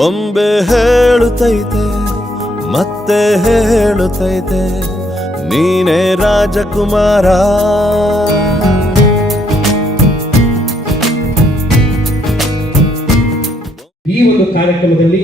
ಬೊಂಬೆ ಹೇಳುತ್ತೈತೆ ಮತ್ತೆ ಹೇಳುತ್ತೈತೆ ನೀನೇ ರಾಜಕುಮಾರ. ಈ ಒಂದು ಕಾರ್ಯಕ್ರಮದಲ್ಲಿ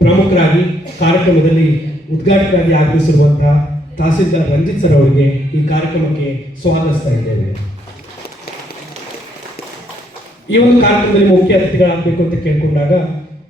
ಪ್ರಮುಖರಾಗಿ, ಕಾರ್ಯಕ್ರಮದಲ್ಲಿ ಉದ್ಘಾಟಕರಾಗಿ ಆಗಮಿಸಿರುವಂತಹ ತಹಸೀಲ್ದಾರ್ ರಂಜಿತ್ ಸರ್ ಅವರಿಗೆ ಈ ಕಾರ್ಯಕ್ರಮಕ್ಕೆ ಸ್ವಾಗತಿಸ್ತಾ ಇದ್ದೇವೆ. ಈ ಒಂದು ಕಾರ್ಯಕ್ರಮದಲ್ಲಿ ಮುಖ್ಯ ಅತಿಥಿಗಳಾಗಬೇಕು ಅಂತ ಕೇಳ್ಕೊಂಡಾಗ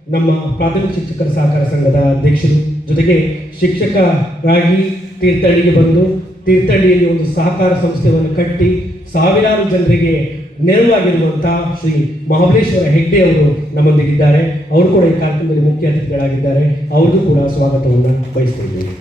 ನಮ್ಮ ಪ್ರಾಥಮಿಕ ಶಿಕ್ಷಕರ ಸಹಕಾರ ಸಂಘದ ಅಧ್ಯಕ್ಷರು ಜೊತೆಗೆ ಶಿಕ್ಷಕರಾಗಿ ತೀರ್ಥಹಳ್ಳಿಗೆ ಬಂದು ತೀರ್ಥಹಳ್ಳಿಯಲ್ಲಿ ಒಂದು ಸಹಕಾರ ಸಂಸ್ಥೆಯನ್ನು ಕಟ್ಟಿ ಸಾವಿರಾರು ಜನರಿಗೆ ನೆರವಾಗಿರುವಂತಹ ಶ್ರೀ ಮಹಾಬಲೇಶ್ವರ ಹೆಗ್ಡೆ ಅವರು ನಮ್ಮೊಂದಿಗಿದ್ದಾರೆ. ಅವರು ಕೂಡ ಈ ಕಾರ್ಯಕ್ರಮದಲ್ಲಿ ಮುಖ್ಯ ಅತಿಥಿಗಳಾಗಿದ್ದಾರೆ. ಅವ್ರಿಗೂ ಕೂಡ ಸ್ವಾಗತವನ್ನು ಬಯಸ್ತಿದ್ದೇವೆ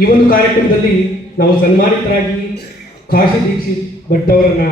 ಈ ಒಂದು ಕಾರ್ಯಕ್ರಮದಲ್ಲಿ ನಾವು ಸನ್ಮಾನಿತರಾಗಿ ಕಾಶಿ ದೀಕ್ಷಿತ್ ಭಟ್ ಅವರನ್ನ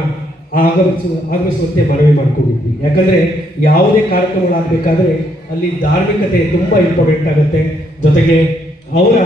ಆಗಮಿಸುವ, ಆಗಮಿಸುವಂತೆ ಮನವಿ ಮಾಡ್ಕೊಂಡಿದ್ವಿ. ಯಾಕಂದ್ರೆ ಯಾವುದೇ ಕಾರ್ಯಕ್ರಮಗಳಾಗಬೇಕಾದ್ರೆ ಅಲ್ಲಿ ಧಾರ್ಮಿಕತೆ ತುಂಬ ಇಂಪಾರ್ಟೆಂಟ್ ಆಗುತ್ತೆ. ಜೊತೆಗೆ ಅವರ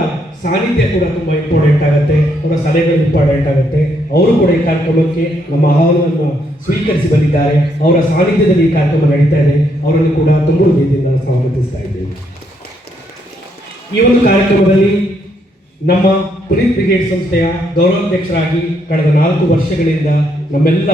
ಸಾನ್ನಿಧ್ಯ ಕೂಡ ತುಂಬ ಇಂಪಾರ್ಟೆಂಟ್ ಆಗುತ್ತೆ. ಅವರ ಸಲಹೆಗಳು ಇಂಪಾರ್ಟೆಂಟ್ ಆಗುತ್ತೆ. ಅವರು ಕೂಡ ಈ ಕಾರ್ಯಕ್ರಮಕ್ಕೆ ನಮ್ಮ ಆಹ್ವಾನವನ್ನು ಸ್ವೀಕರಿಸಿ ಬಂದಿದ್ದಾರೆ. ಅವರ ಸಾನ್ನಿಧ್ಯದಲ್ಲಿ ಈ ಕಾರ್ಯಕ್ರಮ ನಡೀತಾ ಇದೆ. ಅವರನ್ನು ಕೂಡ ತುಂಬ ಸ್ವಾಗತಿಸ್ತಾ ಇದ್ದೇವೆ ಈ ಒಂದು ಕಾರ್ಯಕ್ರಮದಲ್ಲಿ ನಮ್ಮ ಪುನೀತ್ ಬ್ರಿಗೇಡ್ ಸಂಸ್ಥೆಯ ಗೌರವಾಧ್ಯಕ್ಷರಾಗಿ ಕಳೆದ ನಾಲ್ಕು ವರ್ಷಗಳಿಂದ ನಮ್ಮೆಲ್ಲ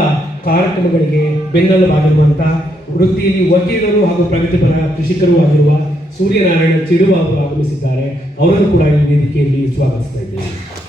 ಕಾರ್ಯಕ್ರಮಗಳಿಗೆ ಬೆನ್ನೆಲುಬಾಗಿರುವಂತಹ ವೃತ್ತಿಯಲ್ಲಿ ವಕೀಲರು ಹಾಗೂ ಪ್ರಗತಿಪರ ಕೃಷಿಕರು ಆಗಿರುವ ಸೂರ್ಯನಾರಾಯಣ ಚಿಡುವ ಅವರು ಆಗಮಿಸಿದ್ದಾರೆ. ಅವರನ್ನು ಕೂಡ ಈ ವೇದಿಕೆಯಲ್ಲಿ ಸ್ವಾಗತಿಸ್ತಾ ಇದ್ದೇವೆ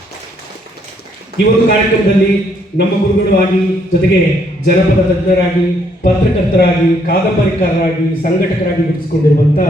ಈ ಒಂದು ಕಾರ್ಯಕ್ರಮದಲ್ಲಿ ನಮ್ಮ ಗುರುಗಳಾಗಿ, ಜೊತೆಗೆ ಜನಪದ ತಜ್ಞರಾಗಿ, ಪತ್ರಕರ್ತರಾಗಿ ಕಾದಂಬರಿಕಾರರಾಗಿ ಸಂಘಟಕರಾಗಿ ಗುರುತಿಸಿಕೊಂಡಿರುವಂತ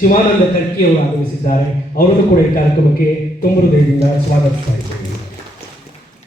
ಶಿವಾನಂದ ಕರ್ಕಿ ಅವರು ಆಗಮಿಸಿದ್ದಾರೆ. ಅವರನ್ನು ಕೂಡ ಈ ಕಾರ್ಯಕ್ರಮಕ್ಕೆ ತುಂಬ ಹೃದಯದಿಂದ ಸ್ವಾಗತಿಸ್ತಾ ಇದ್ದೇವೆ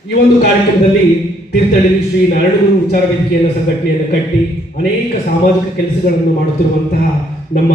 ಈ ಒಂದು ಕಾರ್ಯಕ್ರಮದಲ್ಲಿ ತೀರ್ಥಹಳ್ಳಿ ಶ್ರೀ ನಾರಾಯಣಗುರು ವಿಚಾರ ವೇದಿಕೆಯನ್ನು ಸಂಘಟನೆಯನ್ನು ಕಟ್ಟಿ ಅನೇಕ ಸಾಮಾಜಿಕ ಕೆಲಸಗಳನ್ನು ಮಾಡುತ್ತಿರುವಂತಹ ನಮ್ಮ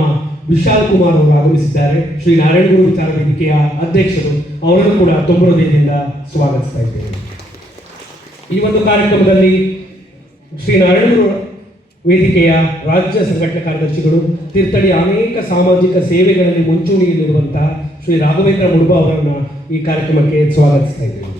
ವಿಶಾಲ್ ಕುಮಾರ್ ಅವರು ಆಗಮಿಸಿದ್ದಾರೆ. ಶ್ರೀ ನಾರಾಯಣಗುರು ವಿಚಾರ ವೇದಿಕೆಯ ಅಧ್ಯಕ್ಷರು, ಅವರನ್ನು ಕೂಡ ತುಂಬ ಹೃದಯದಿಂದ ಸ್ವಾಗತಿಸ್ತಾ ಇದ್ದೇವೆ ಈ ಒಂದು ಕಾರ್ಯಕ್ರಮದಲ್ಲಿ ಶ್ರೀ ನಾರಾಯಣಗುರು ವೇದಿಕೆಯ ರಾಜ್ಯ ಸಂಘಟನಾ ಕಾರ್ಯದರ್ಶಿಗಳು ತೀರ್ಥಳ್ಳಿಯ ಅನೇಕ ಸಾಮಾಜಿಕ ಸೇವೆಗಳಲ್ಲಿ ಮುಂಚೂಣಿಯಲ್ಲಿರುವಂತಹ ಶ್ರೀ ರಾಘವೇಂದ್ರ ಮುಡುಬ ಅವರನ್ನು ಈ ಕಾರ್ಯಕ್ರಮಕ್ಕೆ ಸ್ವಾಗತಿಸ್ತಾ ಇದ್ದೇವೆ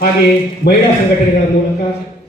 ಹಾಗೆ ಮಹಿಳಾ ಸಂಘಟನೆಗಳ ಮೂಲಕ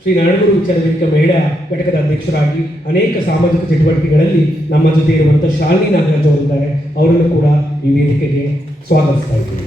ಶ್ರೀ ನಾರಾಯಣಗುರು ವಿಚಾರ ಮಹಿಳಾ ಘಟಕದ ಅಧ್ಯಕ್ಷರಾಗಿ ಅನೇಕ ಸಾಮಾಜಿಕ ಚಟುವಟಿಕೆಗಳಲ್ಲಿ ನಮ್ಮ ಜೊತೆ ಇರುವಂಥ ಶಾಲಿನಿ ನಾಗರಾಜ್ ಅವರಿದ್ದಾರೆ. ಅವರನ್ನು ಕೂಡ ಈ ವೇದಿಕೆಗೆ ಸ್ವಾಗತಿಸ್ತಾ ಇದ್ದೀವಿ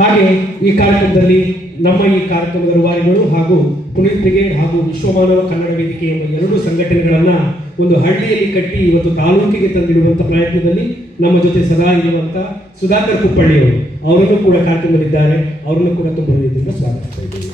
ಹಾಗೆ ಈ ಕಾರ್ಯಕ್ರಮದಲ್ಲಿ ನಮ್ಮ ಈ ಕಾರ್ಯಕ್ರಮದ ರೂವಾರಿಗಳು ಹಾಗೂ ಪುನೀತ್ ಬ್ರಿಗೇಡ್ ಹಾಗೂ ವಿಶ್ವಮಾನವ ಕನ್ನಡ ವೇದಿಕೆ ಎಂಬ ಎರಡು ಸಂಘಟನೆಗಳನ್ನು ಒಂದು ಹಳ್ಳಿಯಲ್ಲಿ ಕಟ್ಟಿ ಇವತ್ತು ತಾಲೂಕಿಗೆ ತಂದಿಡುವಂಥ ಪ್ರಯತ್ನದಲ್ಲಿ ನಮ್ಮ ಜೊತೆ ಸದಾ ಇರುವಂಥ ಸುಧಾಕರ್ ಕುಪ್ಪಳ್ಳಿಯವರು. ಅವರನ್ನು ಕೂಡ ಕಾರ್ಯಕ್ರಮದಲ್ಲಿದ್ದಾರೆ. ಅವರನ್ನು ಕೂಡ ತುಂಬ ಸ್ವಾಗತಿಸ್ತಾ ಇದ್ದೇವೆ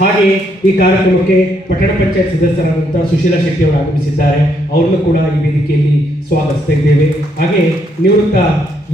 ಹಾಗೆ ಈ ಕಾರ್ಯಕ್ರಮಕ್ಕೆ ಪಟ್ಟಣ ಪಂಚಾಯತ್ ಸದಸ್ಯರಾದಂತಹ ಸುಶೀಲಾ ಶೆಟ್ಟಿ ಅವರು ಆಗಮಿಸಿದ್ದಾರೆ. ಅವರನ್ನು ಕೂಡ ಈ ವೇದಿಕೆಯಲ್ಲಿ ಸ್ವಾಗತಿಸ್ತಾ ಇದ್ದೇವೆ. ಹಾಗೆ ನಿವೃತ್ತ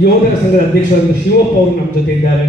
ಯೋಧರ ಸಂಘದ ಅಧ್ಯಕ್ಷರಾದ ಶಿವಪ್ಪ ಅವರು ನಮ್ಮ ಜೊತೆ ಇದ್ದಾರೆ.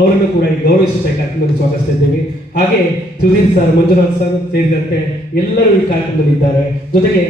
ಅವರನ್ನು ಕೂಡ ಈ ಗೌರವಿಸುತ್ತಾ ಕಾರ್ಯಕ್ರಮದಲ್ಲಿ ಸ್ವಾಗತಿಸ್ತಾ ಇದ್ದೇವೆ. ಹಾಗೆ ಸುಧೀರ್ ಸರ್, ಮಂಜುನಾಥ್ ಸರ್ ಸೇರಿದಂತೆ ಎಲ್ಲರೂ ಈ ಕಾರ್ಯಕ್ರಮದಲ್ಲಿ ಇದ್ದಾರೆ ಜೊತೆಗೆ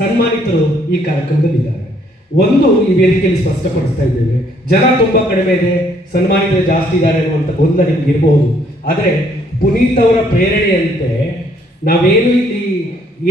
ಸನ್ಮಾನಿತರು ಈ ಕಾರ್ಯಕ್ರಮದಲ್ಲಿ ಇದ್ದಾರೆ ಒಂದು ಈ ವೇದಿಕೆಯಲ್ಲಿ ಸ್ಪಷ್ಟಪಡಿಸ್ತಾ ಇದ್ದೇವೆ. ಜನ ತುಂಬಾ ಕಡಿಮೆ ಇದೆ, ಸನ್ಮಾನಿತರು ಜಾಸ್ತಿ ಇದ್ದಾರೆ ಅನ್ನುವಂಥ ಗೊಂದಲ ನಿಮ್ಗೆ ಇರಬಹುದು ಆದರೆ ಪುನೀತ್ ಅವರ ಪ್ರೇರಣೆಯಂತೆ ನಾವೇನು ಇಲ್ಲಿ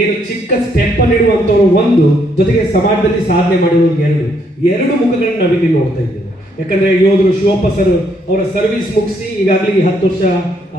ಏನು ಚಿಕ್ಕ ಸ್ಟೆಪ್ ಇಡುವಂಥವ್ರು ಒಂದು, ಜೊತೆಗೆ ಸಮಾಜದಲ್ಲಿ ಸಾಧನೆ ಮಾಡಿರೋರು ಎರಡು. ಎರಡು ಮುಖಗಳನ್ನು ನಾವಿಲ್ಲಿ ನೋಡ್ತಾ ಇದ್ದೇವೆ. ಯಾಕಂದ್ರೆ ಯೋಧರು ಶಿವಪ್ಪ ಸರ್ ಅವರ ಸರ್ವಿಸ್ ಮುಗಿಸಿ ಈಗಾಗಲೇ ಹತ್ತು ವರ್ಷ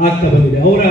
ಆಗ್ತಾ ಬಂದಿದೆ. ಅವರ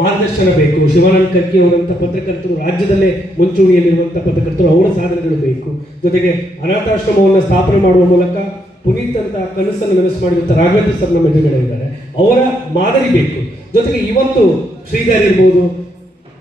ಮಾರ್ಗದರ್ಶನ ಬೇಕು. ಶಿವಾನಂದ ಕರ್ಕಿ ಅವರಂಥ ಪತ್ರಕರ್ತರು, ರಾಜ್ಯದಲ್ಲೇ ಮುಂಚೂಣಿಯಲ್ಲಿರುವಂಥ ಪತ್ರಕರ್ತರು, ಅವರ ಸಾಧನೆಗಳು ಬೇಕು. ಜೊತೆಗೆ ಅನಾಥಾಶ್ರಮವನ್ನು ಸ್ಥಾಪನೆ ಮಾಡುವ ಮೂಲಕ ಪುನೀತ್ ಅಂತ ಕನಸನ್ನು ನನಸು ಮಾಡಿದಂಥ ರಾಘವೇಂದ್ರ ಸರ್ ನಮ್ಮ ಎದುರುಗಡೆ ಅವರ ಮಾದರಿ ಬೇಕು. ಜೊತೆಗೆ ಇವತ್ತು ಶ್ರೀಧರ್ ಇರ್ಬೋದು,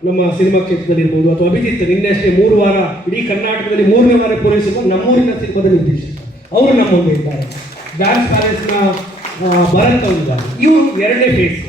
ನಮ್ಮ ಸಿನಿಮಾ ಕ್ಷೇತ್ರದಲ್ಲಿ ಇರ್ಬೋದು, ಅಥವಾ ಅಭಿಜಿತ್ ನಿನ್ನೆಷ್ಟೇ ಮೂರು ವಾರ ಇಡೀ ಕರ್ನಾಟಕದಲ್ಲಿ ಮೂರನೇ ವಾರ ಪೂರೈಸುವ ನಮ್ಮೂರಿನ ಸಿನಿಮಾದ ನಿರ್ದೇಶಕ. ಅವರು ನಮ್ಮ ಇದ್ದಾರೆ. ಡ್ಯಾನ್ಸ್ ಪ್ಯಾಲೇಸ್ನ ಭರತ್ ಇವರು ಎರಡನೇ ಫೇಸ್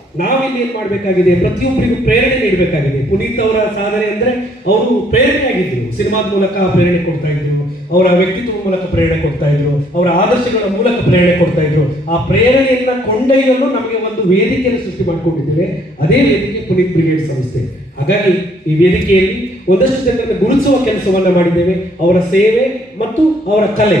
ನಾವಿಲ್ಲಿ ಏನು ಮಾಡಬೇಕಾಗಿದೆ? ಪ್ರತಿಯೊಬ್ಬರಿಗೂ ಪ್ರೇರಣೆ ನೀಡಬೇಕಾಗಿದೆ. ಪುನೀತ್ ಅವರ ಸಾಧನೆ ಅಂದ್ರೆ ಅವರು ಪ್ರೇರಣೆ ಆಗಿದ್ರು ಸಿನಿಮಾದ ಮೂಲಕ ಪ್ರೇರಣೆ ಕೊಡ್ತಾ ಇದ್ರು. ಅವರ ವ್ಯಕ್ತಿತ್ವ ಮೂಲಕ ಪ್ರೇರಣೆ ಕೊಡ್ತಾ ಇದ್ರು. ಅವರ ಆದರ್ಶಗಳ ಮೂಲಕ ಪ್ರೇರಣೆ ಕೊಡ್ತಾ ಇದ್ರು. ಆ ಪ್ರೇರಣೆಯನ್ನ ಕೊಂಡೊಯ್ಯಲು ನಮಗೆ ಒಂದು ವೇದಿಕೆಯನ್ನು ಸೃಷ್ಟಿ ಮಾಡಿಕೊಂಡಿದ್ದೇವೆ. ಅದೇ ವೇದಿಕೆ ಪುನೀತ್ ಬ್ರಿಗೇಡ್ ಸಂಸ್ಥೆ. ಹಾಗಾಗಿ ಈ ವೇದಿಕೆಯಲ್ಲಿ ಒಂದಷ್ಟು ಜನರನ್ನು ಗುರುತಿಸುವ ಕೆಲಸವನ್ನ ಮಾಡಿದ್ದೇವೆ. ಅವರ ಸೇವೆ ಮತ್ತು ಅವರ ಕಲೆ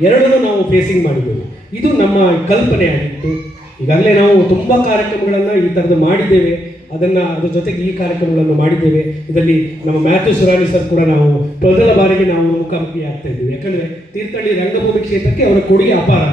ಎರಡನ್ನೂ ನಾವು ಫೇಸಿಂಗ್ ಮಾಡಿದ್ದೇವೆ. ಇದು ನಮ್ಮ ಕಲ್ಪನೆ ಆಗಿತ್ತು ಈಗಾಗಲೇ ನಾವು ತುಂಬ ಕಾರ್ಯಕ್ರಮಗಳನ್ನು ಈ ಥರದ್ದು ಮಾಡಿದ್ದೇವೆ. ಅದನ್ನು ಅದ್ರ ಜೊತೆಗೆ ಈ ಕಾರ್ಯಕ್ರಮಗಳನ್ನು ಮಾಡಿದ್ದೇವೆ. ಇದರಲ್ಲಿ ನಮ್ಮ ಮ್ಯಾಥ್ಯೂ ಸುರಾನಿ ಸರ್ ಕೂಡ ನಾವು ಮೊದಲ ಬಾರಿಗೆ ನಾವು ಮುಖಾಮುಖಿ ಆಗ್ತಾ ಇದ್ದೀವಿ. ಯಾಕಂದರೆ ತೀರ್ಥಹಳ್ಳಿ ರಂಗಭೂಮಿ ಕ್ಷೇತ್ರಕ್ಕೆ ಅವರ ಕೊಡುಗೆ ಅಪಾರ.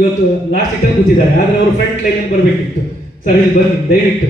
ಇವತ್ತು ಲಾಸ್ಟ್ ಇಟ್ಟಲ್ಲಿ ಕೂತಿದ್ದಾರೆ. ಆದರೆ ಅವರು ಫ್ರಂಟ್ ಲೈನಲ್ಲಿ ಬರಬೇಕಿತ್ತು. ಸರ್ ಇಲ್ಲಿ ಬನ್ನಿ, ದಯವಿಟ್ಟು.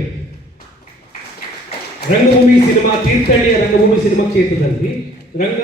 ರಂಗಭೂಮಿ ಸಿನಿಮಾ, ತೀರ್ಥಹಳ್ಳಿಯ ರಂಗಭೂಮಿ ಸಿನಿಮಾ ಕ್ಷೇತ್ರದಲ್ಲಿ ರಂಗ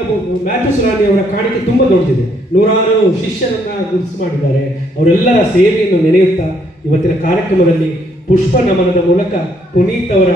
ಮ್ಯಾಥ್ಯೂಸ್ ರಾಣಿಯವರ ಕಾಣಿಕೆ ತುಂಬ ದೊಡ್ಡದಿದೆ. ನೂರಾರು ಶಿಷ್ಯರನ್ನ ಗುರುತು ಮಾಡಿದ್ದಾರೆ. ಅವರೆಲ್ಲರ ಸೇವೆಯನ್ನು ನೆನೆಯುತ್ತಾ ಇವತ್ತಿನ ಕಾರ್ಯಕ್ರಮದಲ್ಲಿ ಪುಷ್ಪ ನಮನದ ಮೂಲಕ ಪುನೀತ್ ಅವರ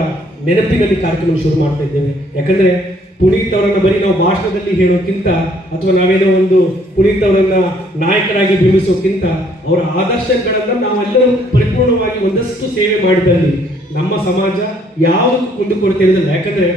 ನೆನಪಿನಲ್ಲಿ ಕಾರ್ಯಕ್ರಮ ಶುರು ಮಾಡ್ತಾ ಇದ್ದೇವೆ. ಯಾಕಂದ್ರೆ ಪುನೀತ್ ಅವರನ್ನ ಬರೀ ನಾವು ಭಾಷಣದಲ್ಲಿ ಹೇಳೋಕ್ಕಿಂತ ಅಥವಾ ನಾವೇನೋ ಒಂದು ಪುನೀತ್ ಅವರನ್ನ ನಾಯಕರಾಗಿ ಬಿಂಬಿಸೋಕ್ಕಿಂತ ಅವರ ಆದರ್ಶಗಳನ್ನ ನಾವೆಲ್ಲರೂ ಪರಿಪೂರ್ಣವಾಗಿ ಒಂದಷ್ಟು ಸೇವೆ ಮಾಡಿದಲ್ಲಿ ನಮ್ಮ ಸಮಾಜ ಯಾವುದು ಕುಂದುಕೊರತೆ ಇರೋದಿಲ್ಲ ಯಾಕಂದ್ರೆ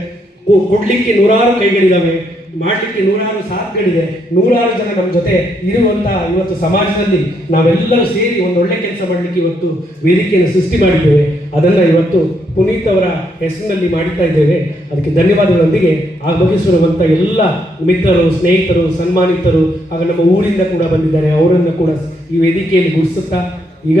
ಕೊಡ್ಲಿಕ್ಕೆ ನೂರಾರು ಕೈಗಳಿದಾವೆ. ಮಾಡ್ಲಿಕ್ಕೆ ನೂರಾರು ಸಾಥ್ಗಳಿದೆ ನೂರಾರು ಜನ ನಮ್ಮ ಜೊತೆ ಇರುವಂತಹ ಇವತ್ತು ಸಮಾಜದಲ್ಲಿ ನಾವೆಲ್ಲರೂ ಸೇರಿ ಒಂದು ಒಳ್ಳೆ ಕೆಲಸ ಮಾಡಲಿಕ್ಕೆ ಇವತ್ತು ವೇದಿಕೆಯನ್ನು ಸೃಷ್ಟಿ ಮಾಡಿದ್ದೇವೆ. ಅದನ್ನು ಇವತ್ತು ಪುನೀತ್ ಅವರ ಹೆಸರಿನಲ್ಲಿ ಮಾಡುತ್ತಾ ಇದ್ದೇವೆ. ಅದಕ್ಕೆ ಧನ್ಯವಾದಗಳೊಂದಿಗೆ ಆಗಮಿಸಿರುವಂಥ ಎಲ್ಲ ಮಿತ್ರರು, ಸ್ನೇಹಿತರು, ಸನ್ಮಾನಿತರು ಹಾಗೆ ನಮ್ಮ ಊರಿಂದ ಕೂಡ ಬಂದಿದ್ದಾರೆ. ಅವರನ್ನು ಕೂಡ ಈ ವೇದಿಕೆಯಲ್ಲಿ ಗುರುಸುತ್ತಾ ಈಗ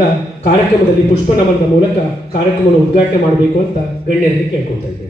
ಕಾರ್ಯಕ್ರಮದಲ್ಲಿ ಪುಷ್ಪ ನಮನದ ಮೂಲಕ ಕಾರ್ಯಕ್ರಮವನ್ನು ಉದ್ಘಾಟನೆ ಮಾಡಬೇಕು ಅಂತ ಗಣ್ಯರಲ್ಲಿ ಕೇಳ್ಕೊಳ್ತಾ ಇದ್ದೇವೆ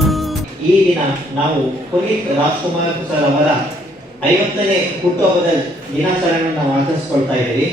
ಈ ದಿನ ನಾವು ಪುನೀತ್ ರಾಜ್ಕುಮಾರ್ ಸರ್ ಅವರ ಐವತ್ತನೇ ಹುಟ್ಟುಹಬ್ಬದ ದಿನಾಚರಣೆಯನ್ನು ನಾವು ಆಚರಿಸ್ಕೊಳ್ತಾ ಇದ್ದೀವಿ.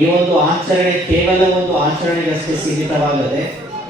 ಈ ಒಂದು ಆಚರಣೆ ಕೇವಲ ಒಂದು ಆಚರಣೆಗಷ್ಟೇ ಸೀಮಿತವಾಗದೆ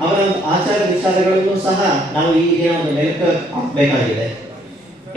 ಅವರ ಆಚಾರ ವಿಚಾರಗಳನ್ನು ಸಹ ನಾವು ಈ ದಿನ ಒಂದು ನೆಲಕ ಹಾಕಬೇಕಾಗಿದೆ.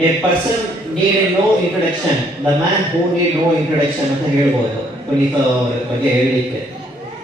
A person need no introduction, the man who need no introduction ಅಂತ ಹೇಳ್ಬೋದು. ಪುನೀತ್ ಅವರ ಬಗ್ಗೆ ಹೇಳಲಿಕ್ಕೆ.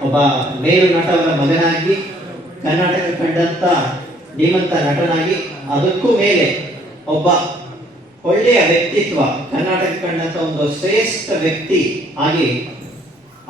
ಒಬ್ಬ ಮೇರು ನಟವರ ಮಗನಾಗಿ, ಕರ್ನಾಟಕ ಕಂಡಂತ ಧೀಮಂತ ನಟನಾಗಿ ಅದಕ್ಕೂ ಮೇಲೆ ಒಬ್ಬ ಒಳ್ಳೆಯ ವ್ಯಕ್ತಿತ್ವ, ಕರ್ನಾಟಕ ಕಂಡಂತ ಒಂದು ಶ್ರೇಷ್ಠ ವ್ಯಕ್ತಿ ಆಗಿ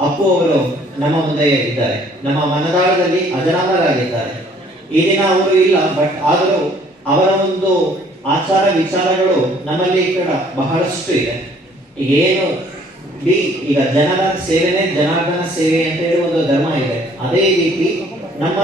ಅಪ್ಪು ಅವರು ನಮ್ಮ ಮುಂದೆ ಇದ್ದಾರೆ. ನಮ್ಮ ಮನದಾಳದಲ್ಲಿ ಅಜರಾಮರಾಗಿದ್ದಾರೆ ಈ ದಿನ ಅವರು ಇಲ್ಲ ಬಟ್ ಆದರೂ ಅವರ ಒಂದು ಆಚಾರ ವಿಚಾರಗಳು ನಮ್ಮಲ್ಲಿ ಕೂಡ ಬಹಳಷ್ಟು ಇದೆ. ಏನು ಬಿ, ಈಗ ಜನರ ಸೇವೆನೇ ಜನಾರ್ದನ ಸೇವೆ ಅಂತ ಹೇಳುವ ಒಂದು ಧರ್ಮ ಇದೆ. ಅದೇ ರೀತಿ ನಮ್ಮ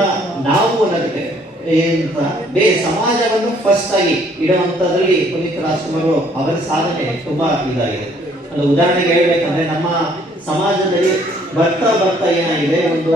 ನಾವು ಅನ್ನೋದಕ್ಕೆ ಏನಂತ ಬೇರೆ ಸಮಾಜವನ್ನು ಫಸ್ಟ್ ಆಗಿ ಇಡುವಂತದ್ರಲ್ಲಿ ಪುನೀತ್ ರಾಜ್ಕುಮಾರ್ ಅವರ ಸಾಧನೆ ತುಂಬಾ ಇದಾಗಿದೆ. ಅದು ಉದಾಹರಣೆಗೆ ಹೇಳ್ಬೇಕಂದ್ರೆ ನಮ್ಮ ಸಮಾಜದಲ್ಲಿ ಬರ್ತಾ ಬರ್ತಾ ಏನಾಗಿದೆ? ಒಂದು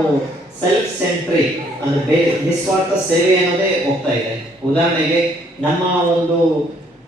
ಸೆಲ್ಫ್ ಸೆಂಟ್ರಿ ಅಂದ್ರೆ ಬೇರೆ ನಿಸ್ವಾರ್ಥ ಸೇವೆ ಅನ್ನೋದೇ ಹೋಗ್ತಾ ಇದೆ. ಉದಾಹರಣೆಗೆ ನಮ್ಮ ಒಂದು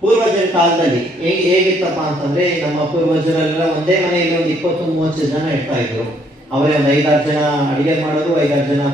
ಪೂರ್ವಜರ ಕಾಲದಲ್ಲಿ ಹೇಗೆ, ಹೇಗಿತ್ತಪ್ಪ ಅಂತಂದ್ರೆ ನಮ್ಮ ಪೂರ್ವಜರೆಲ್ಲ ಒಂದೇ ಮನೆಯಲ್ಲಿ ಒಂದು ಇಪ್ಪತ್ತು, ಮೂವತ್ತು ಜನ ಇರ್ತಾ ಇದ್ರು. ಅವರೇ ಒಂದು ಐದಾರು ಜನ ಅಡಿಗೆ ಮಾಡೋದು ಐದಾರು ಜನ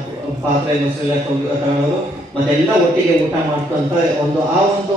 ಪಾತ್ರೆ ಮೊಸರೆಲ್ಲ ತಗೊಳ್ಳೋರು ಮತ್ತೆಲ್ಲ ಒಟ್ಟಿಗೆ ಊಟ ಮಾಡ್ಕೊಂತ ಒಂದು ಆ ಒಂದು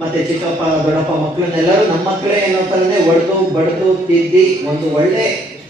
ಮತ್ತೆ ಚಿಕ್ಕಪ್ಪ, ದೊಡ್ಡಪ್ಪ ಮಕ್ಕಳನ್ನೆಲ್ಲರೂ ನಮ್ಮ ಮಕ್ಕಳೇ ಏನೋ ತರನೇ ಒಡೆದು, ಬಡ್ದು, ತಿದ್ದಿ ಒಂದು ಒಳ್ಳೆ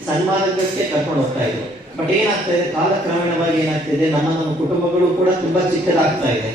ಸನ್ಮಾನಕ್ಕೆ ಕರ್ಕೊಂಡು ಹೋಗ್ತಾ ಇದ್ರು. ಬಟ್ ಏನಾಗ್ತಾ ಇದೆ, ಕಾಲಕ್ರಮೇಣವಾಗಿ ಏನಾಗ್ತಿದೆ, ನಮ್ಮ ನಮ್ಮ ಕುಟುಂಬಗಳು ಕೂಡ ತುಂಬಾ ಚಿಕ್ಕದಾಗ್ತಾ ಇದೆ.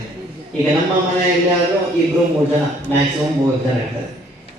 ಈಗ ನಮ್ಮ ಮನೆಯಲ್ಲಿ ಆದ್ರೂ ಇಬ್ರು ಮೂರು ಜನ ಮ್ಯಾಕ್ಸಿಮಮ್ ಮೂರು ಜನ ಇರ್ತಾರೆ.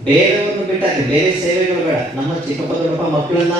ಬೇರೆಯವ್ರನ್ನ ಬಿಟ್ಟಾಕಿ, ಬೇರೆ ಸೇವೆಗಳು ಬೇಡ. ನಮ್ಮ ಚಿಕ್ಕಪ್ಪ, ದೊಡ್ಡಪ್ಪ ಮಕ್ಕಳನ್ನ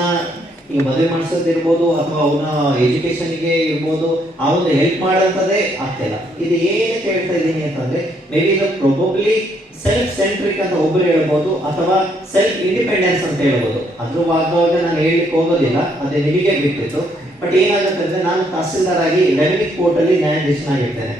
ಈಗ ಮದುವೆ ಮಾಡಿಸೋದಿರ್ಬೋದು ಅಥವಾ ಅವನ ಎಜುಕೇಶನ್ಗೆ ಇರ್ಬೋದು ಆ ಒಂದು ಹೆಲ್ಪ್ ಮಾಡೋಂಥದ್ದೇ ಆಗ್ತಿಲ್ಲ. ಇದು ಏನು ಹೇಳ್ತಾ ಇದ್ದೀನಿ ಅಂತಂದ್ರೆ ಮೇ ಬಿ ಇದು ಪ್ರೊಬಬ್ಲಿ ಸೆಲ್ಫ್ ಸೆಂಟ್ರಿಕ್ ಅಂತ ಒಬ್ಬರು ಹೇಳ್ಬೋದು ಅಥವಾ ಸೆಲ್ಫ್ ಇಂಡಿಪೆಂಡೆನ್ಸ್ ಅಂತ ಹೇಳ್ಬೋದು. ಅದ್ರ ಭಾಗವಾಗ ನಾನು ಹೇಳಲಿಕ್ಕೆ ಹೋಗೋದಿಲ್ಲ, ಅದೇ ನಿಮಗೆ ಬಿಟ್ಟಿತ್ತು ಬಟ್ ಏನಾಗುತ್ತೆ ಅಂದ್ರೆ ನಾನು ತಹಸೀಲ್ದಾರ್ ಆಗಿ ರೆವಿನ್ಯೂ ಕೋರ್ಟ್ ಅಲ್ಲಿ ನ್ಯಾಯಾಧೀಶನಾಗಿರ್ತೇನೆ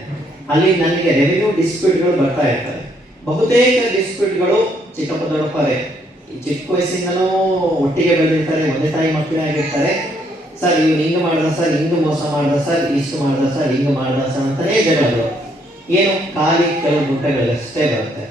ಅಲ್ಲಿ ನನಗೆ ರೆವಿನ್ಯೂ ಡಿಸ್ಪ್ಯೂಟ್ಗಳು ಬರ್ತಾ ಇರ್ತವೆ. ಬಹುತೇಕ ಡಿಸ್ಪ್ಯೂಟ್ಗಳು ಚಿಕ್ಕಪ್ಪ ದೊಡ್ಡಪ್ಪರೇ ಈ ಚಿಕ್ಕ ವಯಸ್ಸಿಂದನೂ ಒಟ್ಟಿಗೆ ಬೆಳೆದಿರ್ತಾರೆ, ಒಂದೇ ತಾಯಿ ಮಕ್ಕಳೇ ಆಗಿರ್ತಾರೆ. ಸರ್ ಇವ್ನು ಹಿಂಗೆ ಮಾಡ್ದ ಸರ್, ಹಿಂಗೆ ಮೋಸ ಮಾಡ್ದ ಸರ್, ಇಷ್ಟು ಮಾಡ್ದ ಸರ್, ಹಿಂಗೆ ಮಾಡ್ದ ಸರ್ ಅಂತಾನೆ ಜಗಳಗಳು ಏನು? ಖಾಲಿ ಕೆಲವು ಗುಂಟೆಗಳಷ್ಟೇ ಬರುತ್ತೆ.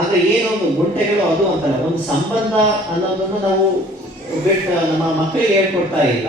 ಆದರೆ ಏನೊಂದು ಗುಂಟೆಗಳು ಅದು ಅಂತಲ್ಲ, ಒಂದು ಸಂಬಂಧ ಅನ್ನೋದನ್ನು ನಾವು ಬಿಟ್ಟು ನಮ್ಮ ಮಕ್ಕಳಿಗೆ ಹೇಳ್ಕೊಡ್ತಾ ಇಲ್ಲ.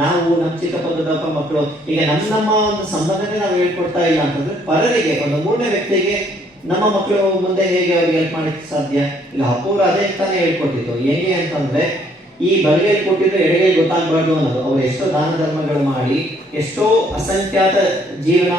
ನಾವು ನಮ್ಮ ಚಿಕ್ಕಪ್ಪ ಮಕ್ಕಳು, ಈಗ ನಮ್ಮ ನಮ್ಮ ಒಂದು ಸಂಬಂಧನೇ ನಾವು ಹೇಳ್ಕೊಡ್ತಾ ಇಲ್ಲ ಅಂತಂದ್ರೆ ಪರರಿಗೆ, ಒಂದು ಮೂರನೇ ವ್ಯಕ್ತಿಗೆ ನಮ್ಮ ಮಕ್ಕಳು ಮುಂದೆ ಹೇಗೆ ಅವ್ರಿಗೆ ಹೆಲ್ಪ್ ಮಾಡಕ್ಕೆ ಸಾಧ್ಯ? ಇಲ್ಲ ಅಪ್ಪವ್ರು ಅದೇ ಅಂತಾನೆ ಹೇಳ್ಕೊಟ್ಟಿದ್ದು. ಹೆಂಗೆ ಅಂತಂದ್ರೆ, ಈ ಬಲಗೈ ಕೊಟ್ಟಿದ್ದು ಎಡಗೈ ಗೊತ್ತಾಗಬಾರ್ದು ಅನ್ನೋದು. ಅವ್ರು ಎಷ್ಟೋ ದಾನ ಧರ್ಮಗಳು ಮಾಡಿ, ಎಷ್ಟೋ ಅಸಂಖ್ಯಾತ ಜೀವನ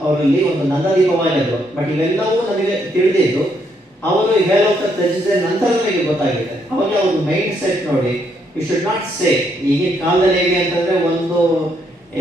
ಅವರಲ್ಲಿ ಒಂದು ನಂದದೀಪವಾಗಿದ್ರು ಬಟ್ ಇವೆಲ್ಲವೂ ನಮಗೆ ತಿಳಿದಿದ್ದು ಅವರು ಹೇಳೋಕ ತ್ಯಜಿಸಿದ ನಂತರ ನಮಗೆ ಗೊತ್ತಾಗಿದೆ. ಅವಾಗ ಅವ್ರ ಮೈಂಡ್ ಸೆಟ್ ನೋಡಿ ಯು ಶುಡ್ ನಾಟ್ ಸೇ ಈಗಿನ ಕಾಲದಲ್ಲಿ ಹೇಗೆ ಅಂತಂದ್ರೆ, ಒಂದು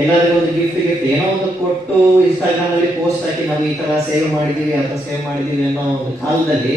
ಏನಾದರೂ ಒಂದು ಗಿಫ್ಟ್ ಗಿಫ್ಟ್ ಏನೋ ಒಂದು ಕೊಟ್ಟು ಇನ್ಸ್ಟಾಗ್ರಾಮ್ ಅಲ್ಲಿ ಪೋಸ್ಟ್ ಹಾಕಿ ನಾವು ಈ ತರ ಸೇವ್ ಮಾಡಿದೀವಿ ಅಂತ ಸೇವ್ ಮಾಡಿದೀವಿ ಅನ್ನೋ ಒಂದು ಕಾಲದಲ್ಲಿ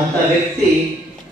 ಅಂತ ವ್ಯಕ್ತಿ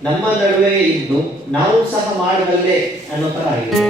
ನಮ್ಮ ನಡುವೆ ಇದ್ದು ನಾವು ಸಹ ಮಾಡಬಲ್ಲೆ ಅನ್ನೋ ತರ ಆಗಿದೆ.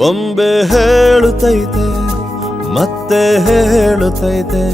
ಬೊಂಬೆ ಹೇಳುತ್ತೈತೆ, ಮತ್ತೆ ಹೇಳುತ್ತೈತೆ.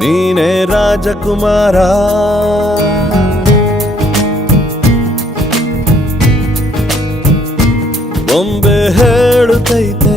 ನೀನೇ ರಾಜಕುಮಾರ. ಬೊಂಬೆ ಹೇಳುತ್ತೈತೆ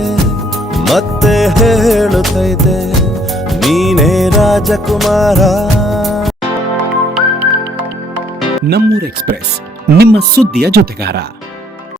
ಮತ್ತೆ ಹೇಳುತ್ತೈತೆ ನೀನೇ ರಾಜಕುಮಾರ. ನಮ್ಮೂರ್ ಎಕ್ಸ್ಪ್ರೆಸ್ ನಿಮ್ಮ ಸುದ್ದಿಯ ಜೊತೆಗಾರ.